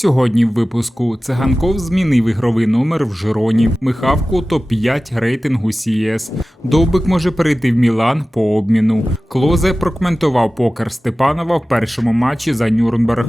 Сьогодні в випуску циганков змінив ігровий номер в Жироні. Михавку топ-5 рейтингу CS. Довбик може перейти в Мілан по обміну. Клозе прокоментував покер Степанова в першому матчі за Нюрнберг.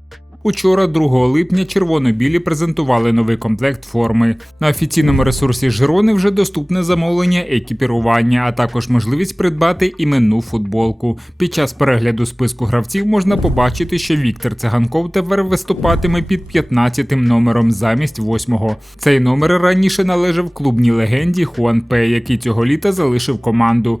Учора, 2 липня, червоно-білі презентували новий комплект форми. На офіційному ресурсі Жирони вже доступне замовлення екіпірування, а також можливість придбати іменну футболку. Під час перегляду списку гравців можна побачити, що Віктор Циганков тепер виступатиме під 15 номером замість 8-го. Цей номер раніше належав клубній легенді Хуан Пе, який цього літа залишив команду.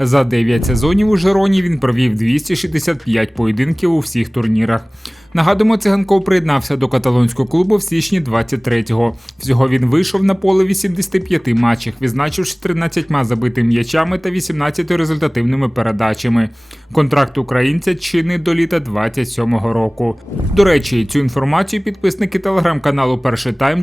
За 9 сезонів у Жироні він провів 265 поєдинків у всіх турнірах. Нагадуємо, циганков приєднався до каталонського клубу в січні 23-го. Всього він вийшов на поле 85 матчах, відзначивши 13 забитими м'ячами та 18 результативними передачами. Контракт українця чинить до літа 27-го року. До речі, цю інформацію підписники телеграм-каналу Перший Тайм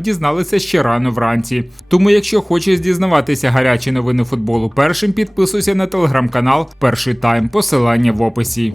дізналися ще рано вранці. Тому, якщо хочеш дізнаватися гарячі новини футболу першим, підписуйся на телеграм-канал Перший Тайм. Посилання в описі.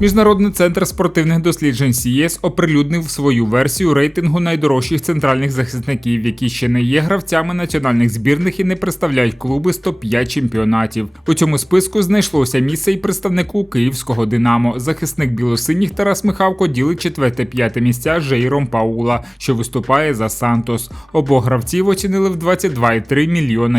Міжнародний центр спортивних досліджень СІЄС оприлюднив свою версію рейтингу найдорожчих центральних захисників, які ще не є гравцями національних збірних і не представляють клуби з топ-5 чемпіонатів. У цьому списку знайшлося місце і представнику київського Динамо. Захисник білосиніх Тарас Михавко ділить четверте-п'яте місця з Жейром Паула, що виступає за Сантос. Обох гравців оцінили в 22,3 мільйона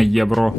євро.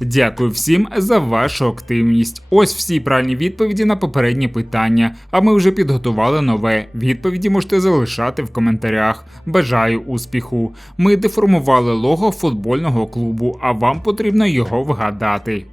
Дякую всім за вашу активність. Ось всі правильні відповіді на попередні питання. А ми вже підготували нове. Відповіді можете залишати в коментарях. Бажаю успіху. Ми деформували лого футбольного клубу, а вам потрібно його вгадати.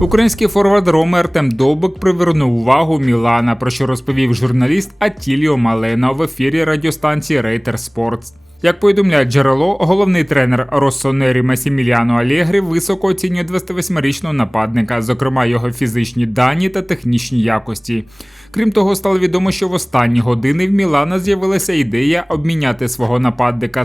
Український форвард Роми Артем Довбик привернув увагу Мілана, про що розповів журналіст Атіліо Малена в ефірі радіостанції Рейтер Спортс. Як повідомляє джерело, головний тренер Россонері Масіміліано Алєгрі високо оцінює 28-річного нападника, зокрема його фізичні дані та технічні якості. Крім того, стало відомо, що в останні години в Мілана з'явилася ідея обміняти свого нападника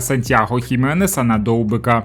Сантьяго Хіменеса на Довбика.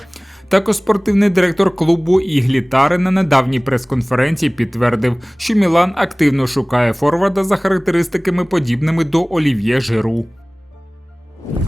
Також спортивний директор клубу Іглі Тари на недавній прес-конференції підтвердив, що Мілан активно шукає форварда за характеристиками подібними до Олів'є Жиру.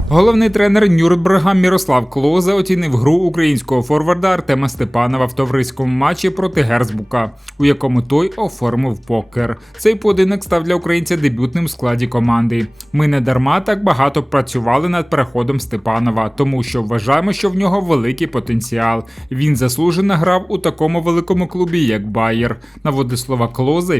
Головний тренер Нюрнберга Мірослав Клозе оцінив гру українського форварда Артема Степанова в товариському матчі проти Герцбука, у якому той оформив покер. Цей поєдинок став для українця дебютним в складі команди. Ми не дарма так багато працювали над переходом Степанова, тому що вважаємо, що в нього великий потенціал. Він заслужено грав у такому великому клубі, як Байер. Наводить слова Клозе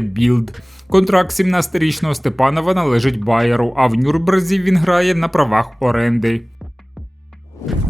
Білд. Контракт 17-річного Степанова належить Байеру, а в Нюрнберзі він грає на правах оренди.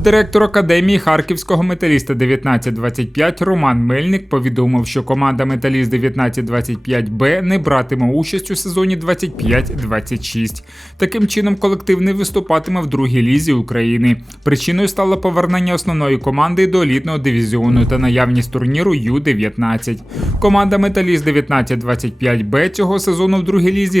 Директор академії харківського металіста 1925 Роман Мельник повідомив, що команда Металіст 1925 Б не братиме участь у сезоні 25-26. Таким чином, колектив не виступатиме в другій лізі України. Причиною стало повернення основної команди до елітного дивізіону та наявність турніру Ю-19. Команда Металіст 1925 Б цього сезону в другій лізі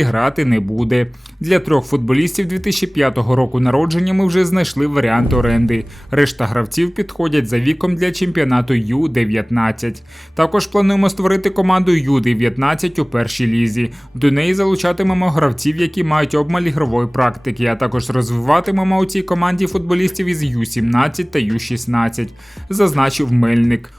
грати не буде. Для трьох футболістів 2005 року народження ми вже знайшли варіант оренди. Решта гравців підходять за віком для чемпіонату Ю-19. Також плануємо створити команду Ю-19 у першій лізі. До неї залучатимемо гравців, які мають обмаль ігрової практики, а також розвиватимемо у цій команді футболістів із Ю-17 та Ю-16, зазначив Мельник.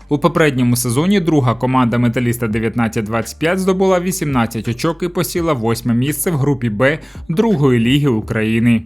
У попередньому сезоні друга команда металіста 1925 здобула 18 очок і посіла восьме місце в групі Б другої ліги України.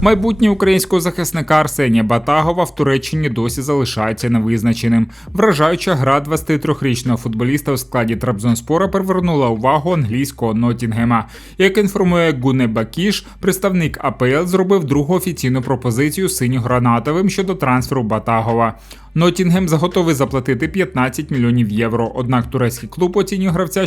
Майбутнє українського захисника Арсенія Батагова в Туреччині досі залишається невизначеним. Вражаюча гра 23-річного футболіста у складі Трабзонспора привернула увагу англійського Нотінгема. Як інформує Гуне Бакіш, представник АПЛ зробив другу офіційну пропозицію синьо-гранатовим щодо трансферу Батагова. Нотінгем готовий заплатити 15 мільйонів євро, однак турецький клуб оцінює гравця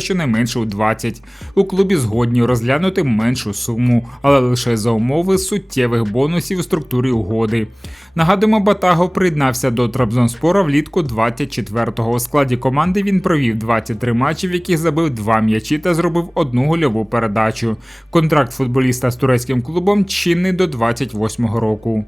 щонайменше у 20. У клубі згодні розглянути меншу суму, але лише за умови суттєвих бонусів у структурі угоди. Нагадуємо, Батагов приєднався до Трабзонспора влітку 24-го. У складі команди він провів 23 матчі, в яких забив 2 м'ячі та зробив одну гольову передачу. Контракт футболіста з турецьким клубом чинний до 28-го року.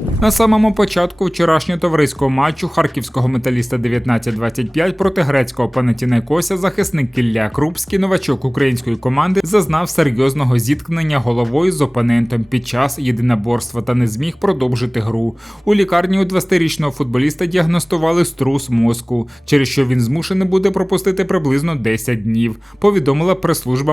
На самому початку вчорашнього товариського матчу харківського металіста 19-25 проти грецького Панатінайкося захисник Ілля Крупський, новачок української команди, зазнав серйозного зіткнення головою з опонентом під час єдиноборства та не зміг продовжити гру. У лікарні у 20-річного футболіста діагностували струс мозку, через що він змушений буде пропустити приблизно 10 днів. Повідомила прес-служба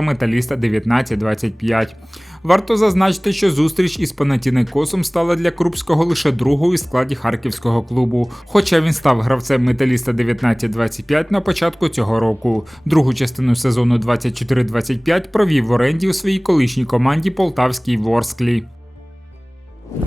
металіста 1925. Варто зазначити, що зустріч із Панатінайкосом стала для Крупського лише другою у складі харківського клубу, хоча він став гравцем металіста 19-25 на початку цього року. Другу частину сезону 24-25 провів в оренді у своїй колишній команді Полтавській Ворсклі.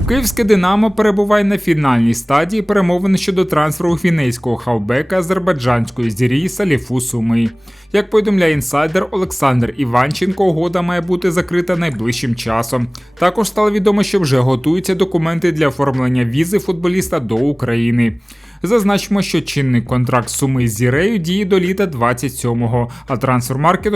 Київське Динамо перебуває на фінальній стадії перемовин щодо трансферу гвінейського хавбека азербайджанської зірії Саліфу Суми. Як повідомляє інсайдер Олександр Іванченко, угода має бути закрита найближчим часом. Також стало відомо, що вже готуються документи для оформлення візи футболіста до України. Зазначимо, що чинний контракт суми з зірею діє до літа 27-го, а трансфер-маркет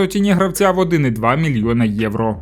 оцінює гравця в 1,2 мільйона євро.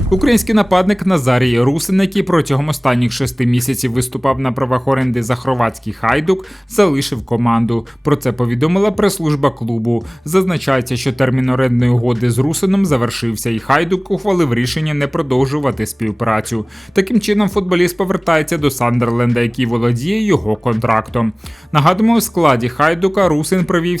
Український нападник Назарій Русин, який протягом останніх шести місяців виступав на правах оренди за хорватський хайдук, залишив команду. Про це повідомила прес-служба клубу. Зазначається, що термін орендної угоди з Русином завершився, і хайдук ухвалив рішення не продовжувати співпрацю. Таким чином, футболіст повертається до Сандерленда, який володіє його контрактом. Нагадуємо, у складі хайдука Русин провів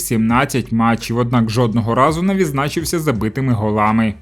17 матчів, однак жодного разу не відзначився забитими голами.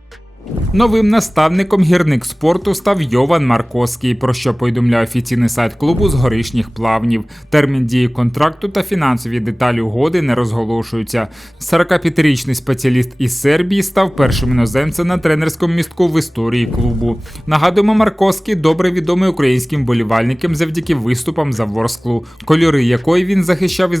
Новим наставником гірник спорту став Йован Марковський, про що повідомляє офіційний сайт клубу з горішніх плавнів. Термін дії контракту та фінансові деталі угоди не розголошуються. 45-річний спеціаліст із Сербії став першим іноземцем на тренерському містку в історії клубу. Нагадуємо, Марковський добре відомий українським болівальникам завдяки виступам за Ворсклу, кольори якої він захищав із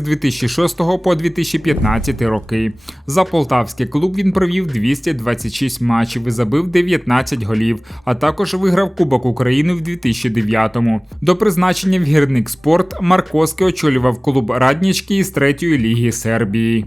2006 по 2015 роки. За полтавський клуб він провів 226 матчів забив 19 голів, а також виграв Кубок України в 2009-му. До призначення в гірник спорт Марковський очолював клуб Раднічки із третьої ліги Сербії.